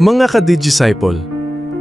Mga ka-disciple,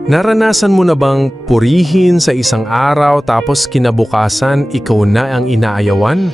naranasan mo na bang purihin sa isang araw tapos kinabukasan ikaw na ang inaayawan?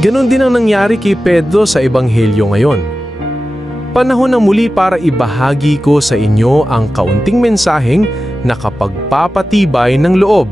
Ganon din ang nangyari kay Pedro sa Ebanghelyo ngayon. Panahon na muli para ibahagi ko sa inyo ang kaunting mensaheng nakapagpapatibay ng loob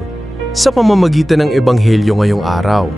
sa pamamagitan ng Ebanghelyo ngayong araw.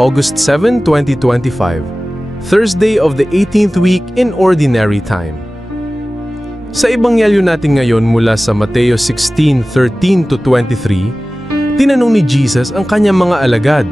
August 7, 2025, Thursday of the 18th week in Ordinary Time. Sa Ebanghelyo natin ngayon mula sa Mateo 16:13 to 23, tinanong ni Jesus ang kanyang mga alagad,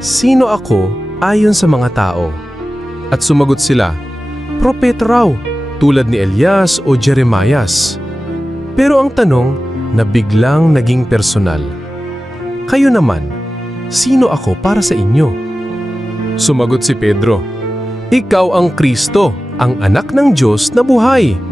Sino ako ayon sa mga tao? At sumagot sila, Propeta raw, tulad ni Elias o Jeremias. Pero ang tanong na biglang naging personal, Kayo naman, sino ako para sa inyo? Sumagot si Pedro, Ikaw ang Kristo, ang anak ng Diyos na buhay.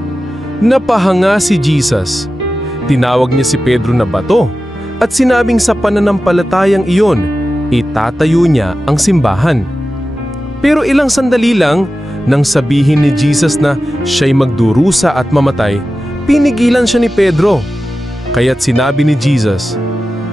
Napahanga si Jesus. Tinawag niya si Pedro na bato at sinabing sa pananampalatayang iyon, itatayo niya ang simbahan. Pero ilang sandali lang, nang sabihin ni Jesus na siya'y magdurusa at mamatay, pinigilan siya ni Pedro. Kaya't sinabi ni Jesus,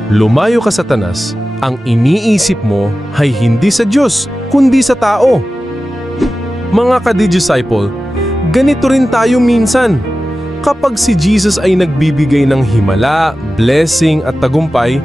Lumayo ka satanas, ang iniisip mo ay hindi sa Diyos, kundi sa tao. Mga ka-disciple, ganito rin tayo minsan. Kapag si Jesus ay nagbibigay ng himala, blessing at tagumpay,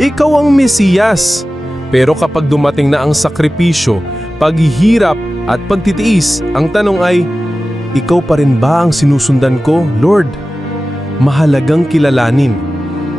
ikaw ang Mesiyas. Pero kapag dumating na ang sakripisyo, paghihirap at pagtitiis, ang tanong ay, ikaw pa rin ba ang sinusundan ko, Lord? Mahalagang kilalanin.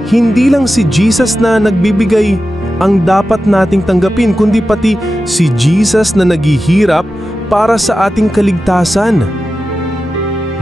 Hindi lang si Jesus na nagbibigay ang dapat nating tanggapin, kundi pati si Jesus na naghihirap para sa ating kaligtasan.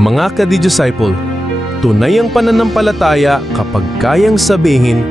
Mga ka-disciple, tunay ang pananampalataya kapag kayang sabihin,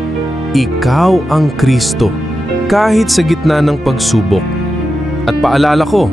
ikaw ang Kristo, kahit sa gitna ng pagsubok. At paalala ko,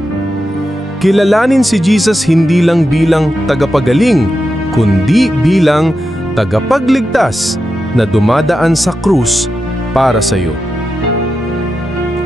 kilalanin si Jesus hindi lang bilang tagapagaling, kundi bilang tagapagligtas na dumadaan sa krus para sa iyo.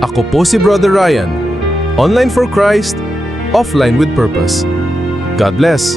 Ako po si Brother Ryan, online for Christ, offline with purpose. God bless.